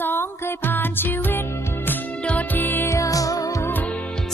สองเคยผ่านชีวิต โดดเดี่ยว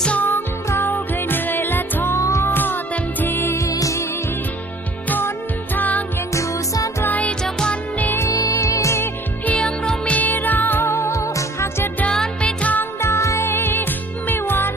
สองเราเคยเหนื่อยและท้อเต็มทีหนทางยังอยู่แสนไกลจากวันนี้ เพียงเรามีเรา หากจะเดินไปทางใด ไม่หวัน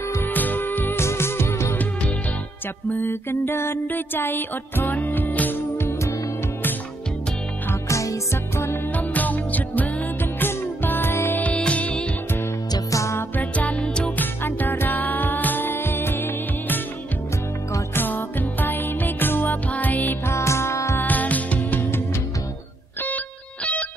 จับมือกันเดินด้วยใจอดทน หากใครสักคน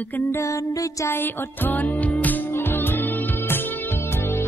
อกันเดินด้วยใจอดทน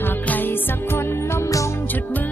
หากใครสักคนล้มลงชุดมือ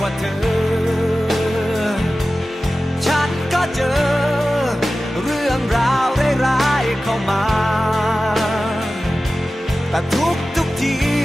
กว่าเธอ ฉันก็เจอ เรื่องราวร้ายๆเข้ามา แต่ทุกทุกที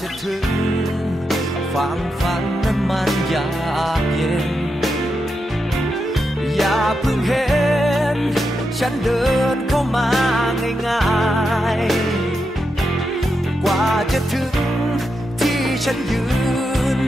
จะถึงความฝันนั้นมันยากเย็น อย่าเพิ่งเห็น ฉันเดินเข้ามาง่ายๆ กว่าจะถึงที่ฉันยืน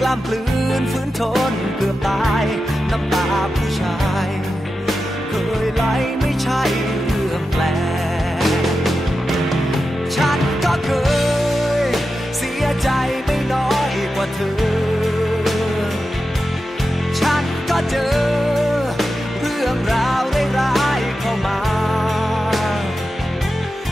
กล้ามปลื้นฝืนทนเกือบตาย น้ำตาผู้ชาย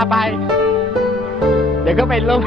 าไป เดี๋ยวก็เป็นลม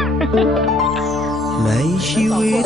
ในชีวิต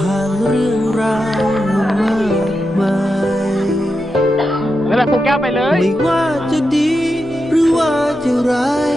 ห่านเรื่องราวมากมายนั่นละครูแก้วไปเลย ไม่ว่าจะดีหรือว่าจะร้าย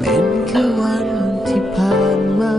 เป็นแค่วันที่ผ่านมา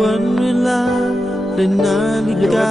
วันเวลาและนาฬิกา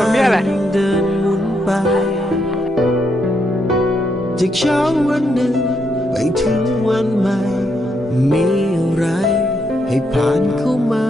เดินหมุนไป จากเช้าวันหนึ่ง ไปถึงวันใหม่ มีอะไรให้ผ่านเข้ามา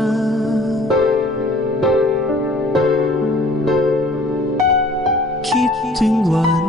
คิดถึงวัน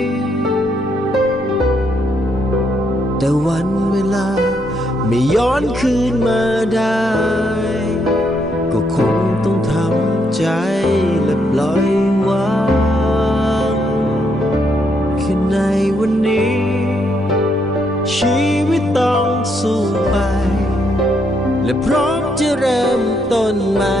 พร้อมจะเริ่มต้นใหม่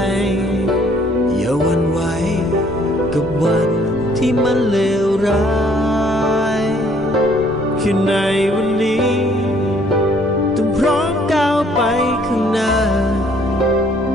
อย่าวันไหวกับวันที่มันเลวร้ายคือในวันนี้ ต้องพร้อมก้าวไปข้างหน้า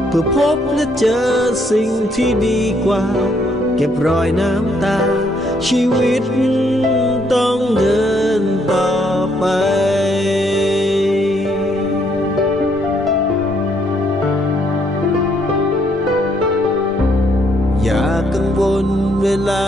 เพื่อพบและเจอสิ่งที่ดีกว่า เก็บรอยน้ำตา ชีวิตต้องเดินต่อไป ลเวลา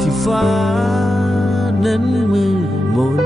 ที่ฟ้านั้นมืดมน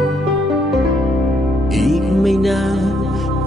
อีกไม่นาน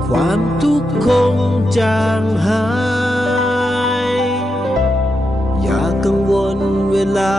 ความทุกข์คงจางหาย อย่ากังวลเวลา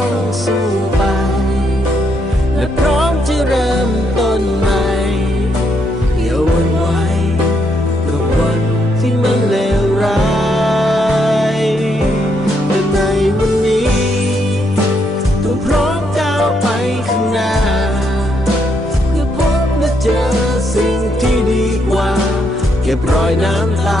เก็บรอยน้ำตา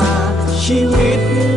ชีวิต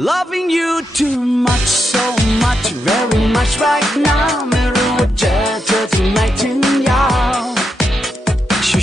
Loving you too much so much very much right now ไม่รู้ว่าเจอเธอที่ไหนถึงยาว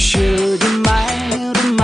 ชิวๆได้ไหมได้ไหม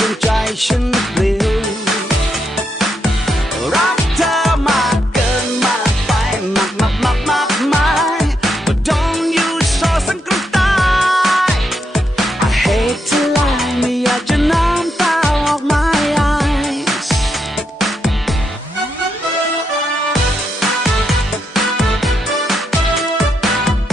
ดวงใจฉัน